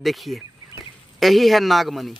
देखिए यही है नागमणि।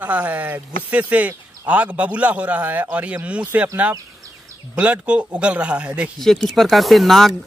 रहा है गुस्से से आग बबूला हो रहा है और ये मुँह से अपना ब्लड को उगल रहा है देखिए। किस प्रकार से नाग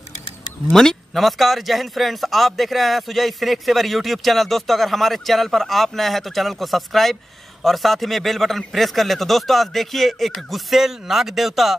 मणि नमस्कार जय हिंद फ्रेंड्स आप देख रहे हैं Sujay snake saver YouTube channel दोस्तों अगर हमारे चैनल पर आप नए हैं तो चैनल को सब्सक्राइब और साथ ही में बेल बटन प्रेस कर ले। तो दोस्तों आज देखिए एक गुस्सेल नाग देवता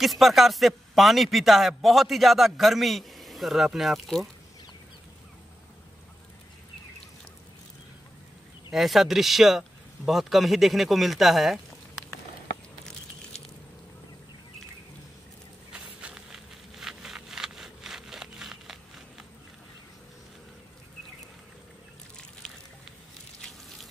किस प्रकार से पानी पीता है। बहुत ही ज़्यादा गर्मी कर रहा अपने आप को। ऐसा दृश्य बहुत कम ही देखने को मिलता है।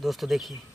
दोस्तों देखिए।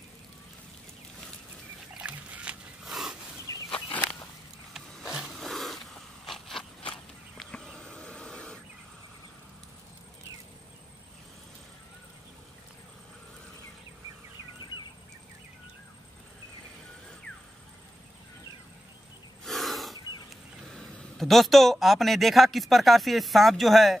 तो दोस्तों आपने देखा किस प्रकार से सांप जो है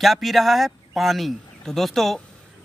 क्या पी रहा है? पानी। तो दोस्तों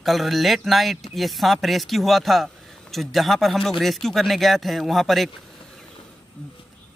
कल लेट नाइट ये सांप रेस्क्यू हुआ था जो जहाँ पर हम लोग रेस्क्यू करने गए थे वहाँ पर एक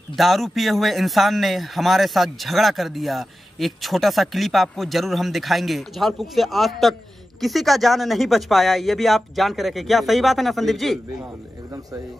दारू पिए हुए इंसान ने हमारे साथ झगड़ा कर दिया। एक छोटा सा क्लिप आपको ज़रूर हम दिखाएँगे। झाड़ फूक से आज तक किसी का जान नहीं बच पाया ये भी आप जान कर रखे। क्या सही बात है ना संदीप जी? बिल्कुल एकदम सही।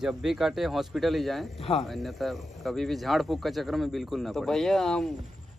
जब भी काटे हॉस्पिटल ही जाए। हाँ। अन्यथा कभी भी झाड़ फूक का चक्कर में बिल्कुल ना तो भैया हम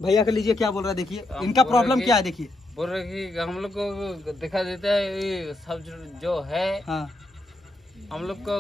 भैया कर लीजिए क्या बोल रहा है? देखिए हम इनका प्रॉब्लम क्या है देखिए। बोल रहे कि हम लोग को दिखा देता है सब जो- है हाँ। हम लोग को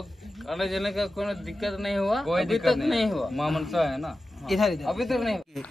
आने जाने का कोई दिक्कत नहीं हुआ कोई अभी दिक्कत तक नहीं हुआ। माँ मनसा है ना? इधर इधर। अभी तक नहीं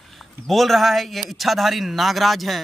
बोल रहा है ये इच्छाधारी नागराज है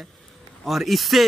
और इससे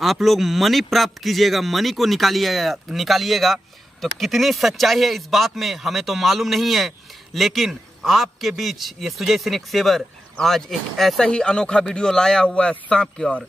आप लोग मनी प्राप्त कीजिएगा मनी को निकालिएगा निकालिएगा। तो कितनी सच्चाई है इस बात में हमें तो मालूम नहीं है, लेकिन आपके बीच ये सुजय सिनिक सेवर आज एक ऐसा ही अनोखा वीडियो लाया हुआ है सांप की ओर।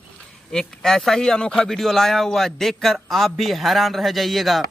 एक ऐसा ही अनोखा वीडियो लाया हुआ है, देखकर आप भी हैरान रह जाइएगा।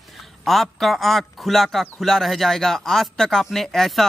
आपका आँख खुला का खुला रह जाएगा। आज तक आपने ऐसा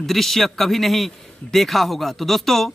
दृश्य कभी नहीं देखा होगा। तो दोस्तों,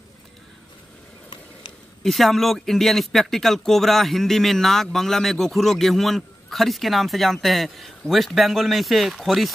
इसे हम लोग इंडियन स्पेक्टिकल कोबरा, हिंदी में नाग, बांग्ला में गोखुरो गेहून खरिस के नाम से जानते हैं। वेस्ट बंगाल में इसे खोरिस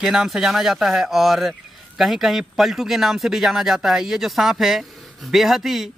के नाम से जाना जाता है और कहीं कहीं पलटू के नाम से भी जाना जाता है। ये जो सांप है, बेहद ही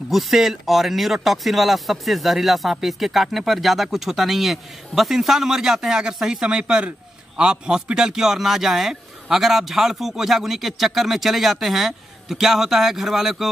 गुस्सेल और न्यूरोटॉक्सिन वाला सबसे जहरीला सांप है। इसके काटने पर ज़्यादा कुछ होता नहीं है। बस इंसान मर जाते हैं अगर सही समय पर आप हॉस्पिटल की ओर ना जाएँ। अगर आप झाड़ फूक ओझा गुनी के चक्कर में चले जाते हैं तो क्या होता है? घर वाले को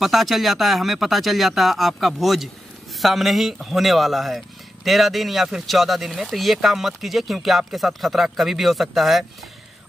पता चल जाता है, हमें पता चल जाता है, आपका भोज सामने ही होने वाला है। तेरह दिन या फिर चौदह दिन में तो ये काम मत कीजिए, क्योंकि आपके साथ खतरा कभी भी हो सकता है।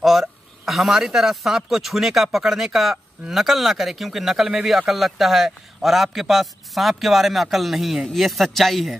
और हमारी तरह सांप को छूने का, पकड़ने का नकल ना करें, क्योंकि नकल में भी अकल लगता है, और आपके पास सांप के बारे में अकल नहीं है, ये सच्चाई है।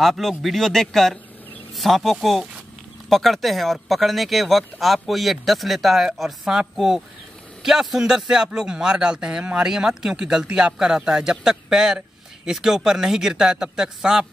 आप लोग वीडियो देखकर सांपों को पकड़ते हैं, और पकड़ने के वक्त आपको ये डस लेता है, और सांप को क्या सुंदर से आप लोग मार डालते हैं, मारिए मत, क्योंकि गलती आपका रहता है। जब तक पैर इसके ऊपर नहीं गिरता है, तब तक सांप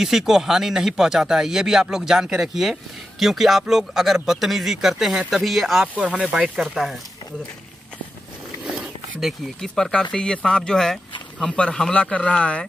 किसी को हानि नहीं पहुंचाता है। ये भी आप लोग जान के रखिए, क्योंकि आप लोग अगर बदतमीजी करते हैं, तभी ये आपको और हमें बाइट करता है। देखिए, किस प्रकार से ये सांप जो है, हम पर हमला कर रहा है।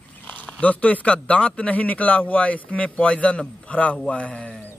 दोस्तों, इसका दांत नहीं निकला हुआ, इसमें पॉइजन भरा हुआ है।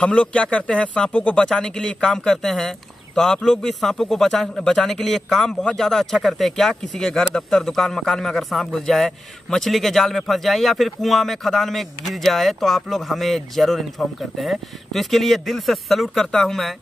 हम लोग क्या करते हैं, सांपों को बचाने के लिए काम करते हैं। तो आप लोग भी सांपों को बचा, बचाने के लिए काम बहुत ज़्यादा अच्छा करते हैं। क्या? किसी के घर, दफ्तर, दुकान, मकान में अगर सांप घुस जाए, मछली के जाल में फंस जाए या फिर कुआँ में, खदान में गिर जाए तो आप लोग हमें ज़रूर इन्फॉर्म करते हैं। तो इसके लिए दिल से सल्यूट करता हूँ मैं।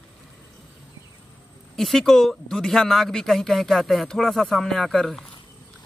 इसी को दूधिया नाग भी कहीं कहीं कहते हैं। थोड़ा सा सामने आकर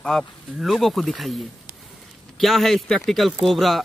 आप लोगों को दिखाइए। क्या है स्पेक्टिकल कोबरा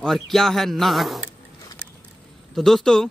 और क्या है नाग? तो दोस्तों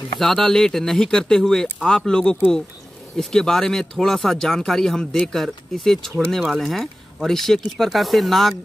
ज़्यादा लेट नहीं करते हुए आप लोगों को इसके बारे में थोड़ा सा जानकारी हम देकर इसे छोड़ने वाले हैं और इससे किस प्रकार से नाग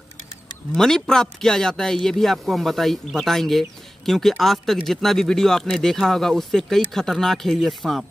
मनी प्राप्त किया जाता है ये भी आपको हम बताई बताएँगे। क्योंकि आज तक जितना भी वीडियो आपने देखा होगा उससे कई खतरनाक है ये सांप।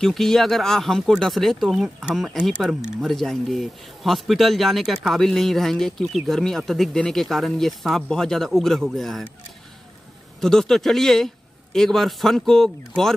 क्योंकि ये अगर आ, हमको डस ले तो हम यहीं पर मर जाएँगे। हॉस्पिटल जाने का काबिल नहीं रहेंगे क्योंकि गर्मी अत्यधिक देने के कारण ये सांप बहुत ज़्यादा उग्र हो गया है। तो दोस्तों चलिए एक बार फन को गौर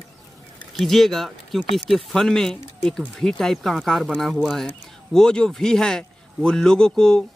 कीजिएगा, क्योंकि इसके फन में एक वी टाइप का आकार बना हुआ है। वो जो भी है, वो लोगों को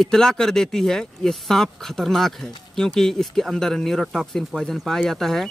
इतला कर देती है। ये सांप खतरनाक है, क्योंकि इसके अंदर न्यूरोटॉक्सिन पॉइजन पाया जाता है।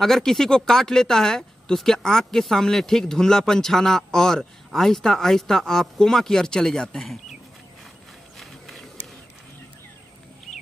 अगर किसी को काट लेता है तो उसके आँख के सामने ठीक धुंधलापन छाना और आहिस्ता आहिस्ता आप कोमा की ओर चले जाते हैं।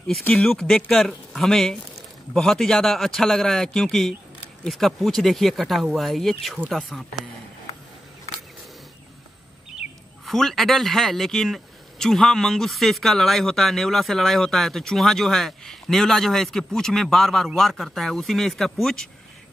इसकी लुक देखकर हमें बहुत ही ज़्यादा अच्छा लग रहा है क्योंकि इसका पूछ देखिए कटा हुआ है, ये छोटा सांप है। फुल एडल्ट है, लेकिन चूहा मंगूस से इसका लड़ाई होता है, नेवला से लड़ाई होता है तो चूहा जो है, नेवला जो है, इसके पूछ में बार बार वार करता है, उसी में इसका पूछ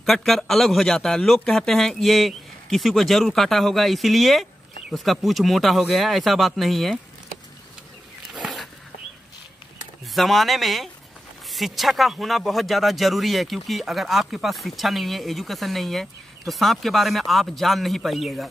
कट कर अलग हो जाता है। लोग कहते हैं, ये किसी को ज़रूर काटा होगा, इसीलिए उसका पूछ मोटा हो गया ऐसा बात नहीं है। ज़माने में शिक्षा का होना बहुत ज़्यादा ज़रूरी है, क्योंकि अगर आपके पास शिक्षा नहीं है, एजुकेशन नहीं है तो सांप के बारे में आप जान नहीं पाइएगा।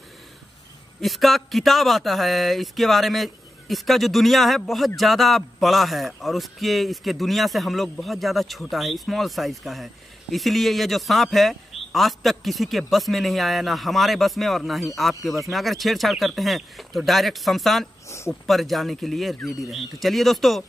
इसका किताब आता है, इसके बारे में, इसका जो दुनिया है बहुत ज़्यादा बड़ा है, और उसके, इसके दुनिया से हम लोग बहुत ज़्यादा छोटा है स्मॉल साइज़ का है। इसीलिए ये जो सांप है, आज तक किसी के बस में नहीं आया, ना हमारे बस में और ना ही आपके बस में। अगर छेड़छाड़ करते हैं तो डायरेक्ट शमशान ऊपर जाने के लिए रेडी रहें। तो चलिए दोस्तों,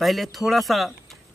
पहले थोड़ा सा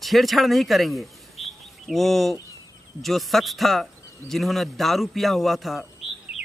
छेड़छाड़ नहीं करेंगे। वो जो शख्स था, जिन्होंने दारू पिया हुआ था,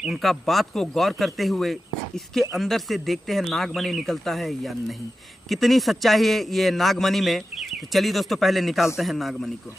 उनका बात को गौर करते हुए इसके अंदर से देखते हैं नागमणि निकलता है या नहीं। कितनी सच्चाई है ये नागमणि में? तो चलिए दोस्तों, पहले निकालते हैं नागमणि को।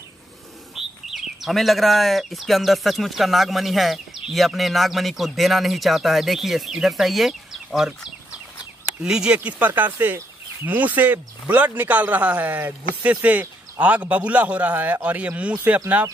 हमें लग रहा है इसके अंदर सचमुच का नागमणि है। ये अपने नागमणि को देना नहीं चाहता है। देखिए, इधर से आइए और लीजिए किस प्रकार से मुँह से ब्लड निकाल रहा है, गुस्से से आग बबूला हो रहा है और ये मुँह से अपना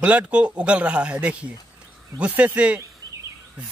ब्लड को उगल रहा है। देखिए, गुस्से से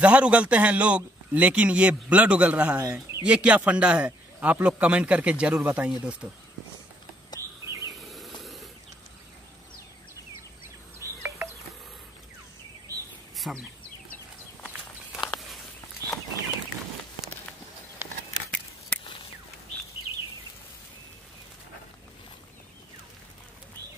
जहर उगलते हैं लोग, लेकिन ये ब्लड उगल रहा है। ये क्या फंडा है? आप लोग कमेंट करके ज़रूर बताइए दोस्तों सामने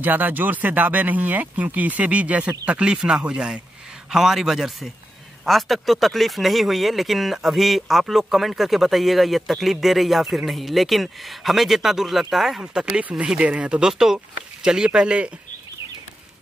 ज़्यादा ज़ोर से दाबे नहीं है, क्योंकि इसे भी जैसे तकलीफ़ ना हो जाए, हमारी वजह से। आज तक तो तकलीफ़ नहीं हुई है, लेकिन अभी आप लोग कमेंट करके बताइएगा, ये तकलीफ़ दे रहे या फिर नहीं। लेकिन हमें जितना दूर लगता है, हम तकलीफ़ नहीं दे रहे हैं। तो दोस्तों, चलिए पहले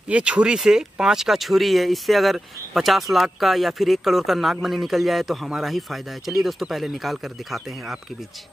ये छुरी से, पाँच का छुरी है, इससे अगर पचास लाख का या फिर एक करोड़ का नागमणि निकल जाए तो हमारा ही फ़ायदा है। चलिए दोस्तों, पहले निकाल कर दिखाते हैं आपके बीच।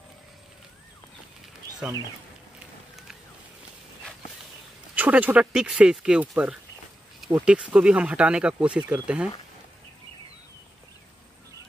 सामने। छोटा छोटा टिक्स है इसके ऊपर। वो टिक्स को भी हम हटाने का कोशिश करते हैं।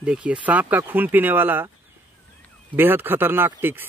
देखिए, सांप का खून पीने वाला बेहद खतरनाक टिक्स।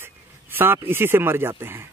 सांप इसी से मर जाते हैं।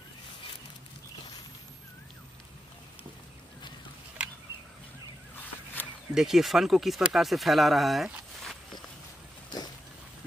देखिए, फन को किस प्रकार से फैला रहा है?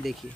देखिए।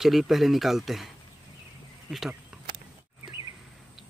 चलिए पहले निकालते हैं। स्टॉप।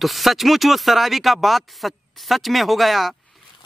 तो सचमुच वो शराबी का बात सच सच में हो गया।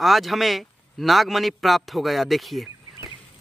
आज हमें नागमणि प्राप्त हो गया। देखिए,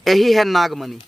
यही है नागमणि।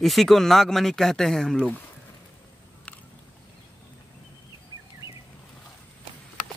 इसी को नागमणि कहते हैं हम लोग।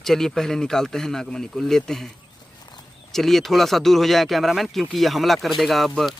चलिए पहले निकालते हैं नागमणि को, लेते हैं। चलिए थोड़ा सा दूर हो जाए कैमरामैन, क्योंकि ये हमला कर देगा अब।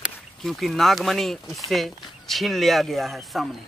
क्योंकि नागमणि इससे छीन लिया गया है सामने।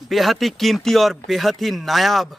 बेहद ही कीमती और बेहद ही नायाब,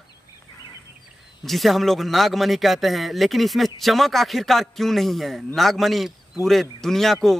जिसे हम लोग नागमणि कहते हैं। लेकिन इसमें चमक आखिरकार क्यों नहीं है? नागमणि पूरे दुनिया को,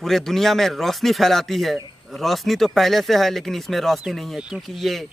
पूरे दुनिया में रोशनी फैलाती है। रोशनी तो पहले से है, लेकिन इसमें रोशनी नहीं है, क्योंकि ये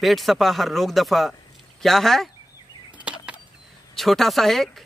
पेट सफ़ा हर रोग दफ़ा। क्या है? छोटा सा एक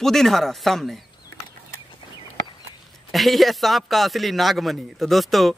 पुदीन हरा सामने। यही है सांप का असली नागमणि। तो दोस्तों,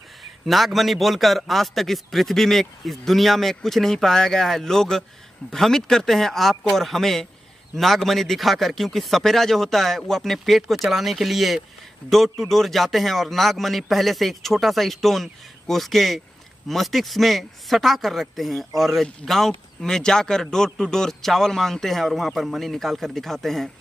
नागमणि बोलकर आज तक इस पृथ्वी में, इस दुनिया में कुछ नहीं पाया गया है। लोग भ्रमित करते हैं आपको और हमें नागमणि दिखाकर, क्योंकि सपेरा जो होता है, वो अपने पेट को चलाने के लिए डोर टू डोर जाते हैं और नागमणि पहले से एक छोटा सा स्टोन को उसके मस्तिष्क में सटा कर रखते हैं और गाँव में जाकर डोर टू डोर चावल मांगते हैं और वहाँ पर मनी निकाल कर दिखाते हैं।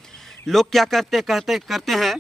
लोग क्या करते, कहते, करते हैं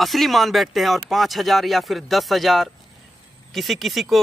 असली मान बैठते हैं और पाँच हज़ार या फिर दस हज़ार, किसी किसी को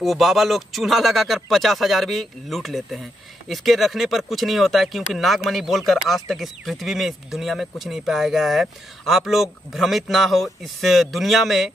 वो बाबा लोग चूना लगाकर पचास हज़ार भी लूट लेते हैं। इसके रखने पर कुछ नहीं होता है, क्योंकि नागमणि बोलकर आज तक इस पृथ्वी में, इस दुनिया में कुछ नहीं पाया गया है। आप लोग भ्रमित ना हो, इस दुनिया में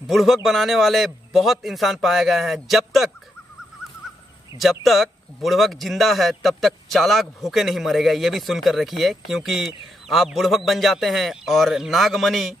बुढ़वक बनाने वाले बहुत इंसान पाए गए हैं। जब तक जब तक बुढ़वक ज़िंदा है, तब तक चालाक भूखे नहीं मरेगा, ये भी सुनकर रखिए, क्योंकि आप बुढ़वक बन जाते हैं और नागमणि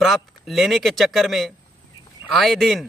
प्राप्त लेने के चक्कर में आए दिन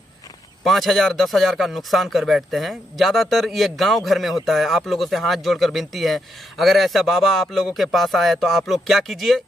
पाँच हज़ार, दस हज़ार का नुकसान कर बैठते हैं। ज़्यादातर ये गाँव घर में होता है। आप लोगों से हाथ जोड़कर विनती है, अगर ऐसा बाबा आप लोगों के पास आए तो आप लोग क्या कीजिए?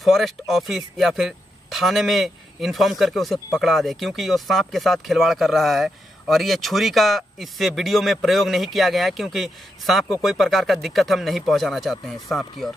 फॉरेस्ट ऑफ़िस या फिर थाने में इन्फॉर्म करके उसे पकड़ा दे, क्योंकि वो सांप के साथ खिलवाड़ कर रहा है और ये छुरी का इससे वीडियो में प्रयोग नहीं किया गया है, क्योंकि सांप को कोई प्रकार का दिक्कत हम नहीं पहुंचाना चाहते हैं, सांप की ओर।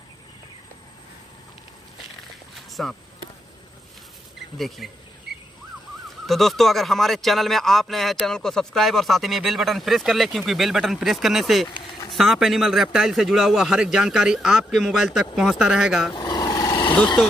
सांप। देखिए। तो दोस्तों, अगर हमारे चैनल में आप नए हैं, चैनल को सब्सक्राइब और साथ ही में बेल बटन प्रेस कर ले, क्योंकि बेल बटन प्रेस करने से सांप, एनिमल, रेप्टाइल से जुड़ा हुआ हर एक जानकारी आपके मोबाइल तक पहुँचता रहेगा। तो दोस्तों,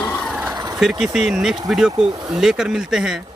फिर किसी नेक्स्ट वीडियो को लेकर मिलते हैं।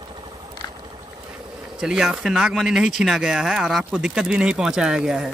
चलिए, आपसे नागमणि नहीं छीना गया है और आपको दिक्कत भी नहीं पहुँचाया गया है।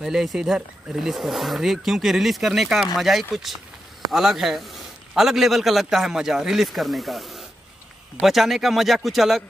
पहले इसे इधर रिलीज़ करते हैं। क्योंकि रिलीज़ करने का मज़ा ही कुछ अलग है। अलग लेवल का लगता है मज़ा रिलीज़ करने का। बचाने का मज़ा कुछ अलग,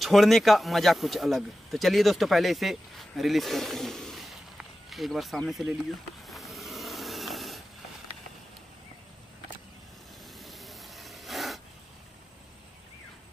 छोड़ने का मज़ा कुछ अलग। तो चलिए दोस्तों, पहले इसे रिलीज़ करते हैं। एक बार सामने से ले लीजिए।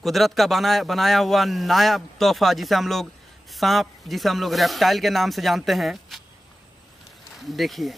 कुदरत का बनाया बनाया हुआ नया तोहफा जिसे हम लोग सांप, जिसे हम लोग रेप्टाइल के नाम से जानते हैं, देखिए।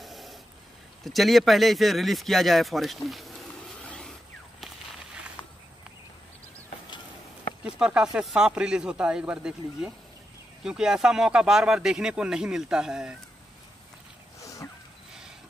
तो चलिए पहले इसे रिलीज़ किया जाए फॉरेस्ट में। किस प्रकार से सांप रिलीज़ होता है, एक बार देख लीजिए। क्योंकि ऐसा मौका बार बार देखने को नहीं मिलता है।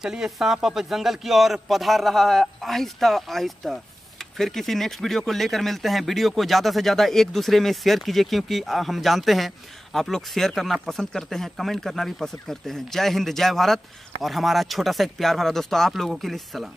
चलिए, सांप अब जंगल की ओर पधार रहा है। आहिस्ता आहिस्ता। फिर किसी नेक्स्ट वीडियो को लेकर मिलते हैं। वीडियो को ज़्यादा से ज़्यादा एक दूसरे में शेयर कीजिए, क्योंकि हम जानते हैं, आप लोग शेयर करना पसंद करते हैं कमेंट करना भी पसंद करते हैं। जय हिंद, जय भारत। और हमारा छोटा सा एक प्यार भरा दोस्तों, आप लोगों के लिए सलाम।